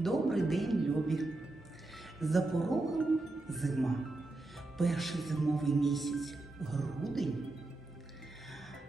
Добрий день, любі. За порогом зима. Перший зимовий місяць грудень.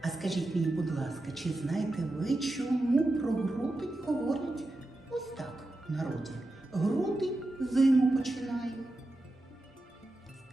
А скажіть мені, будь ласка, чи знаєте ви, чому про грудень говорять ось так в народі? Грудень зиму починає.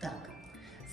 Так,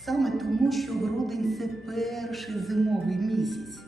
саме тому, що грудень це перший зимовий місяць.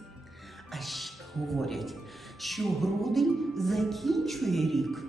А ще говорять, що грудень закінчує рік.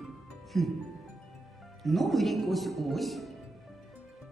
Хм. Новий рік ось ось.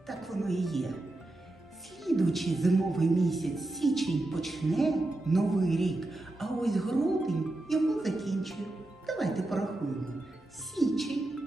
Так воно і є. Слідуючий зимовий місяць січень почне новий рік, а ось грудень його закінчує. Давайте порахуємо. Січень,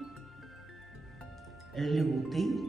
лютий,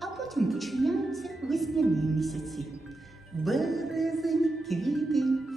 а потім починаються весняні місяці. Березень, квітень,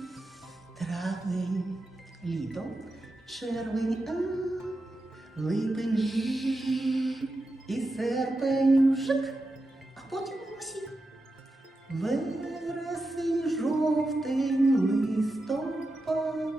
травень, літо, червень, а липень і серпень жик, а потім осінь. Вересень, жовтень, листопад,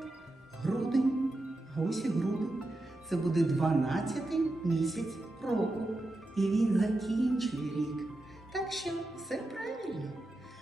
грудень, а ось і грудень. Це буде 12-й місяць року. І він закінчує рік. Так що все правильно.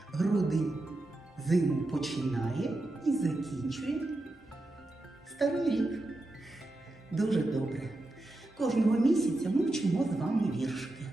Грудень зиму починає і закінчує старий рік. Дуже добре. Кожного місяця ми вчимо з вами віршики.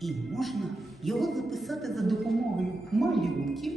І можна його записати за допомогою малюнків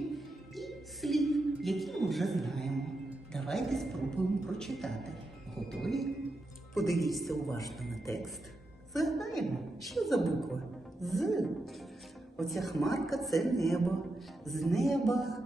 і слів, які ми вже знаємо. Давайте спробуємо прочитати. Готові? Подивіться уважно на текст. Згадаємо, що за буква? З. Оця хмарка це небо. З неба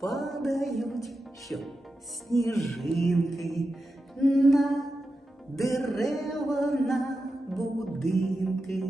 падають що? Сніжинки на дерева, на будинки,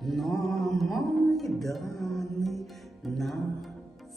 на майдани, на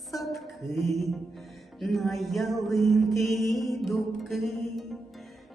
садки, на ялинки і дубки.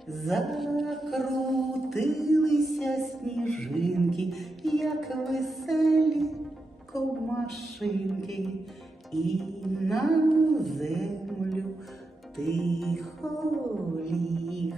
Закрутилися сніжинки, як веселі комашинки, і на землю тихо ліг,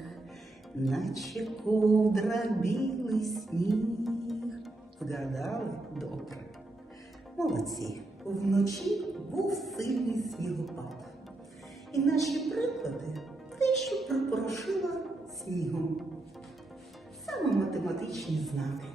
наче ковдра білий сніг. Вгадали добре. Молодці. Вночі був сильний снігопад. І наші приклади дещо припорошила снігом. Саме математичні знаки.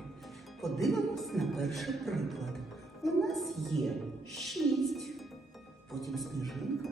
Подивимось на перший приклад. У нас є 6, потім сніжинка,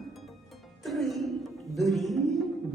3 дорівнює 9.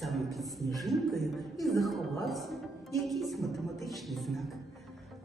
Саме під сніжинкою і заховався якийсь математичний знак.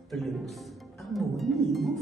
Плюс або мінус.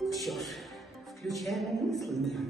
Ну що ж, включаємо мислення.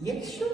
Якщо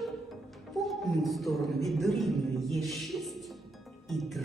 по одну сторону від дорівнює є 6 і 3,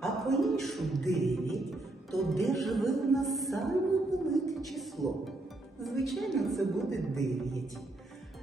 а по іншу 9, то де живе у нас саме велике число? Звичайно, це буде 9.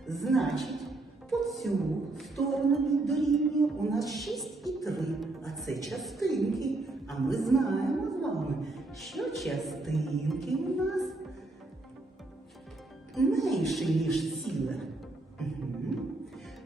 Значить, по цю сторону дорівнює у нас 6 і 3, а це частинки. А ми знаємо з вами, що частинки у нас менше, ніж ціле. Угу.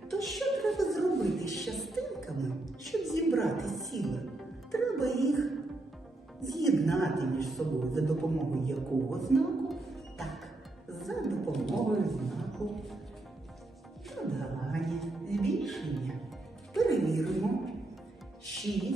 То що треба зробити з частинками, щоб зібрати ціле? Треба їх з'єднати між собою за допомогою якого знаку? Так, за допомогою знаку додавання, збільшення. Перевіримо. 6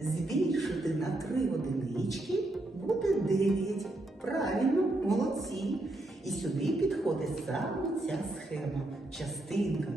збільшити на 3 одинички буде 9. Правильно, молодці. І сюди підходить саме ця схема, частинка.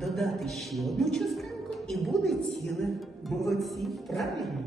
Додати ще одну частинку і буде ціле. Молодці, правильно.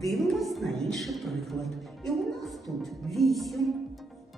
Дивимось на інший приклад. І у нас тут 8.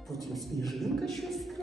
Потім сніжинка щось.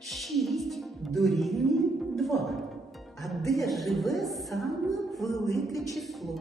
6 дорівнює 2. А де живе саме велике число?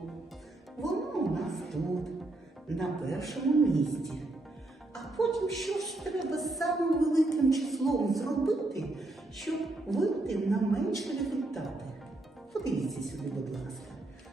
Воно у нас тут, на першому місці. А потім що ж треба з самим великим числом зробити, щоб вийти на менші результати? Подивіться сюди, будь ласка.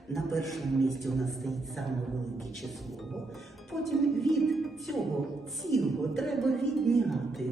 На першому місці у нас стоїть саме велике число. Потім від цього цілого треба відняти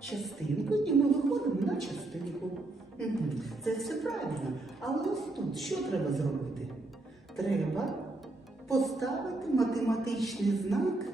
частинку, і ми виходимо на частинку. Це все правильно. Але ось тут що треба зробити? треба поставити математичний знак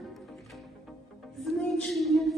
зменшення.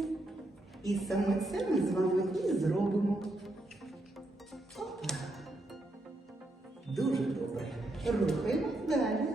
І саме це ми з вами і зробимо. Опа. Дуже добре. Рухаємо далі.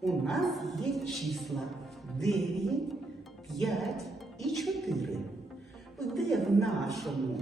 У нас є числа 9, 5 і 4. Де в нашому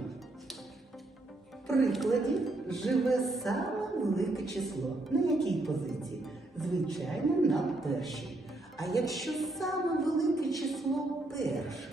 прикладі живе саме велике число? На якій позиції? Звичайно, на першій. А якщо саме велике число перше,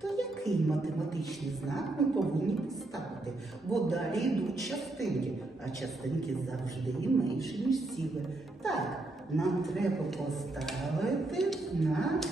то який математичний знак ми повинні поставити? Бо далі йдуть частинки, а частинки завжди менші, ніж ціле. Так, нам треба поставити знак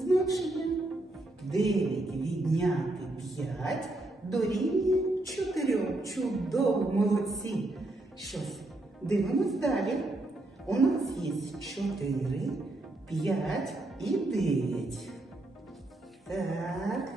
зменшення. 9 відняти 5 дорівнює 4. Чудово, молодці. Щось. Дивимось далі. У нас є 4, 5 і 9. Так.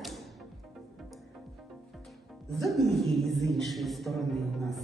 З однієї з іншої сторони у нас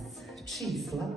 числа,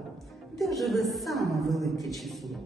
де живе саме велике число.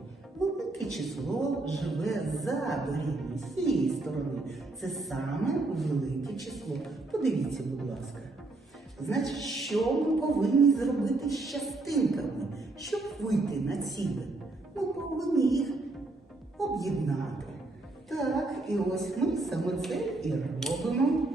Велике число живе за дорівнює з цієї сторони. Це саме велике число. Подивіться, будь ласка. Значить, що ми повинні зробити з частинками, щоб вийти на ціле? Ми повинні їх об'єднати. Так, і ось ми саме це і робимо.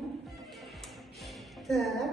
Так.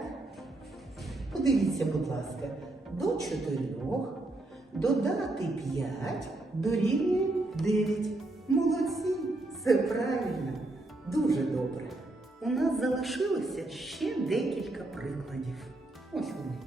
Подивіться, будь ласка, до 4 додати 5 дорівнює 9. Молодці, все правильно, дуже добре. У нас залишилося ще декілька прикладів. Ось вони.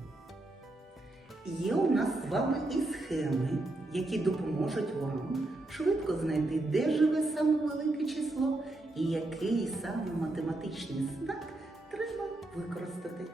Є у нас з вами і схеми, які допоможуть вам швидко знайти, де живе саме велике число і який саме математичний знак треба використати.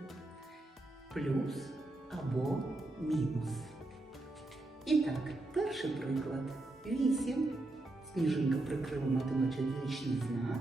Плюс або мінус. І так, перший приклад. 8. Сніжинка прикрила математичний знак.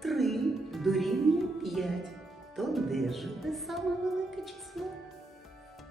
3 дорівнює 5. То де живе саме велике число?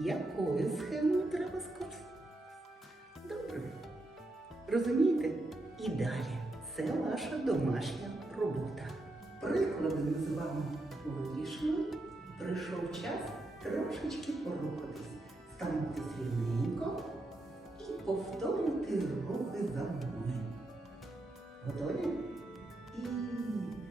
Якою схемою треба скористатися? Добре. Розумієте? І далі. Це ваша домашня робота. Приклади ми з вами вирішили. Прийшов час трошечки порухатись. Станьтесь рівненько повторюйте рухи за мною. Готові? І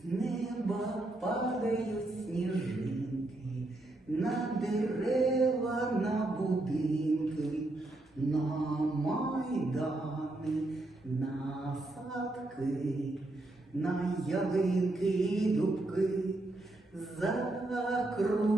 з неба падають сніжинки, на дерева, на будинки, на майдани, на садки, на ялинки і дубки. Закрутилися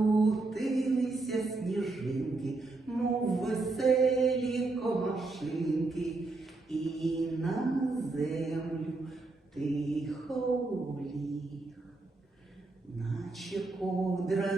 наче ковдра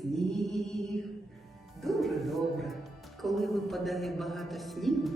сніг. Дуже добре, коли випадає багато снігу,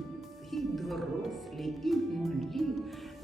і дорослі, і малі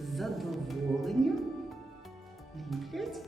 з задоволенням ліплять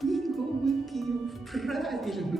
сніговиків. Правильно.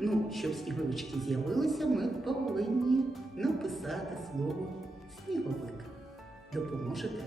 Ну, щоб сніговички з'явилися, ми повинні написати слово сніговик. Допоможете?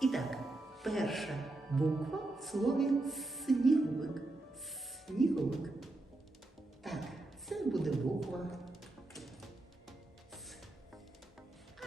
І так, перша буква в слові сніговик. Сніговик. Так, це буде буква С.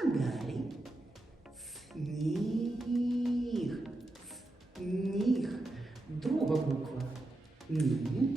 А далі сніг. Сніг. Друга буква Ні.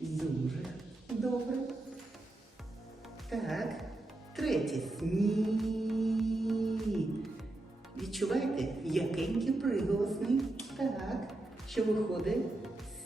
Дуже добре. Так. Третє сніг. Відчуваєте? Якенький приголосний. Так. Що виходить?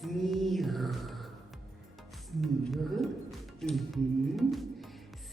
Сніг. Сніг. Угу.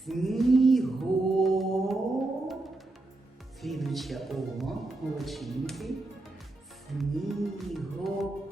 Сніго. Слідуюча О. Молодчинки. Сніговик.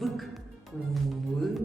Вик. Вик.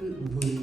Ви.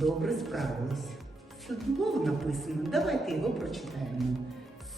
Добре справились. Слово написано. Давайте його прочитаємо.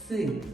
Сніговик.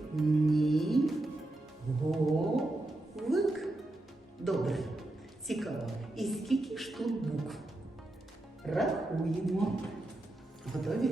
Добре. Цікаво. І скільки ж тут букв? Рахуємо. Готові?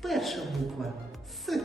Перша буква С.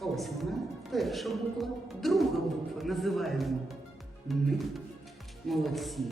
Ось вона, перша буква. Друга буква називаємо Н. Молодці.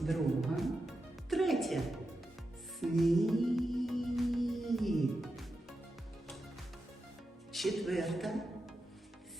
Друга. Третя. Сніг. Четверта.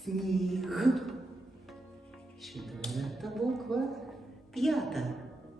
Сніг. Четверта буква. П'ята.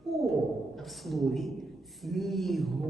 О, а в слові сніго.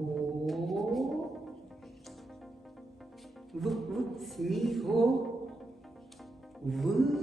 В, в, сніго. В.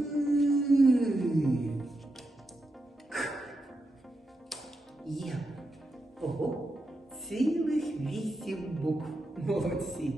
букв. Молодці.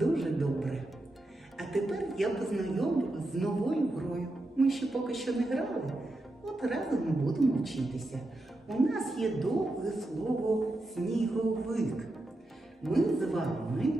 Дуже добре. А тепер я познайомлю з новою грою. Ми ще поки що не грали. От разом ми будемо вчитися. У нас є довге слово сніговик. Ми з вами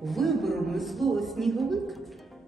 виберемо із слова сніговик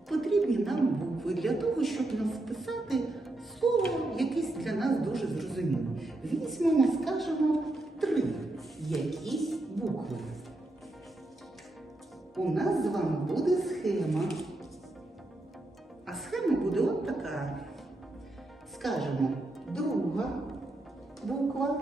потрібні нам букви для того, щоб написати слово У нас з вами буде схема. А схема буде от така. Скажемо, друга буква.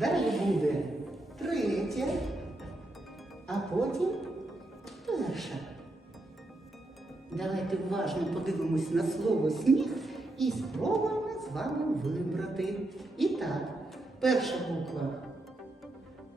Далі буде третя, а потім перша. Давайте уважно подивимось на слово сніг і спробуємо з вами вибрати. І так, перша буква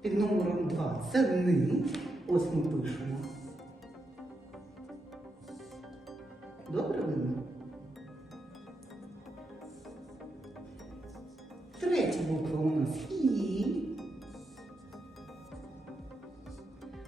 під номером 2 це ни. Ось ми пишемо. Добре видно? Третя буква у нас І.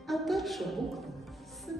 А перша буква С.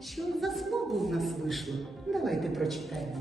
Що за слово у нас вийшло? Давайте прочитаємо.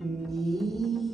Ніс.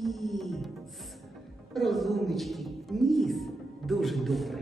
Розумнички, ніс. Дуже добре.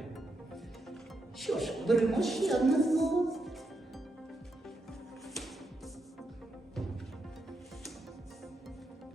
Що ж, беремо ще одне слово.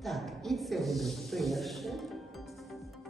Так, і це буде перше.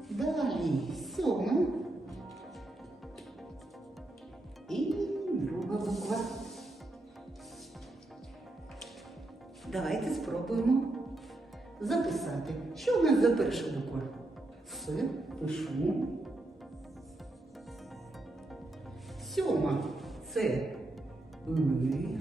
Далі сьоме. І друга буква. Давайте спробуємо записати. Що у нас за перша буква? С пишу. Сьома це И.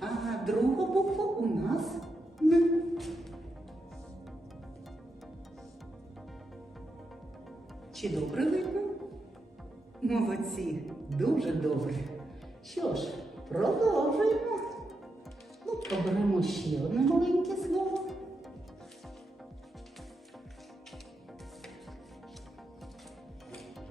А друга буква у нас Н. Чи добре видно? Молодці, дуже добре. Що ж, продовжуємо. Ну, оберемо ще одне маленьке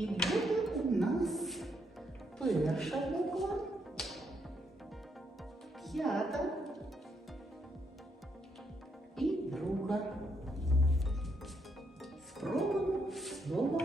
І буде у нас перша буква, п'ята і друга. Спробуємо слово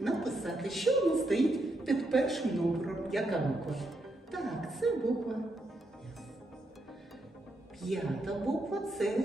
написати, що воно стоїть під першим номером. Яка буква? Так, це буква. П'ята буква це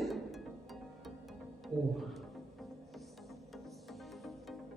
О.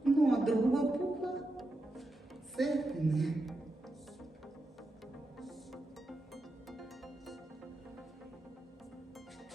Ну, а друга буква це Н.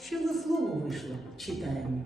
Що за слово вийшло? Читаємо.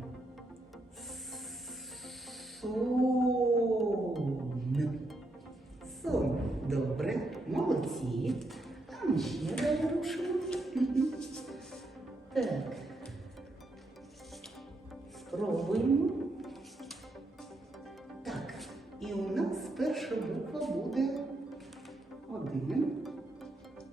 Сон. Сон. Добре, молодці. А ми ще далі рушимо. Так. Спробуємо.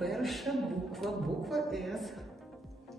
Перша буква? Буква С.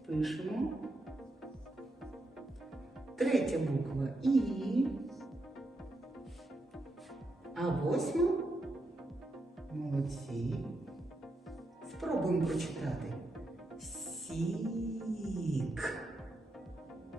Пишемо. Третя буква І. А восьму? Молодці. Спробуємо прочитати. Сік.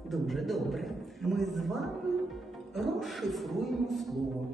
Дуже добре. Ми з вами розшифруємо слово.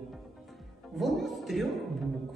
Воно з трьох букв.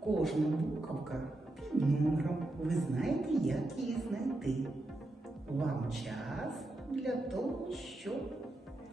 Кожна буковка номером. Ви знаєте, як її знайти. Вам час для того, щоб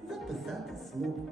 записати слово.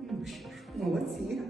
Ну що ж, молодці.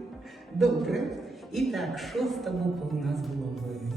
Добре. І так, шоста буква у нас була В.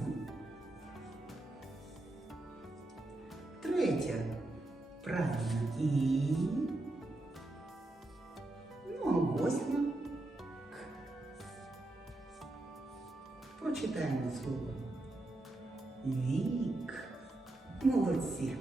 Молодці.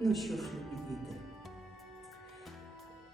Ну що ж, любі діти,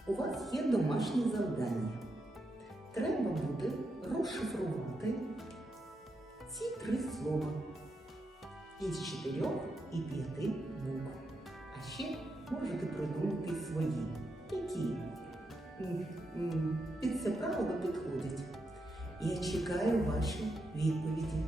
у вас є домашнє завдання. Треба буде розшифрувати ці три слова із чотирьох і п'яти букв. А ще можете придумати свої, які під це правило підходять. Я чекаю ваші відповіді.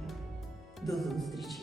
До зустрічі!